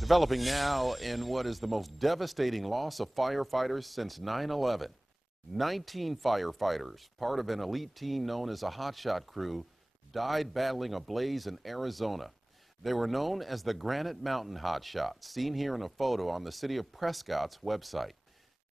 Developing now in what is the most devastating loss of firefighters since 9 11. 19 firefighters, part of an elite team known as a hotshot crew, died battling a blaze in Arizona. They were known as the Granite Mountain Hotshots, seen here in a photo on the City of Prescott's website.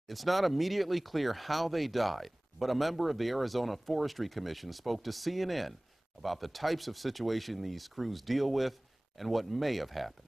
It's not immediately clear how they died, but a member of the Arizona Forestry Commission spoke to CNN about the types of situation these crews deal with and what may have happened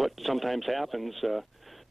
what sometimes happens uh,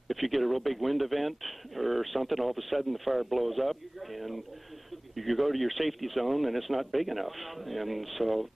if you get a real big wind event or something, all of a sudden the fire blows up and you go to your safety zone and it's not big enough. And so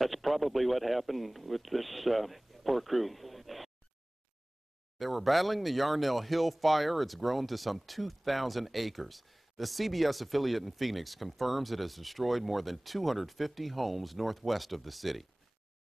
that's probably what happened with this uh, poor crew. They were battling the Yarnell Hill fire. It's grown to some 2,000 acres. The CBS affiliate in Phoenix confirms it has destroyed more than 250 homes northwest of the city.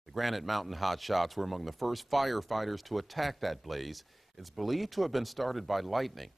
The Granite Mountain Hotshots were among the first firefighters to attack that blaze. It's believed to have been started by lightning.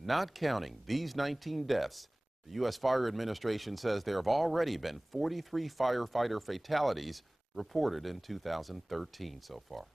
Not counting these 19 deaths, the U.S. Fire Administration says there have already been 43 firefighter fatalities reported in 2013 so far.